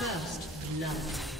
First blood.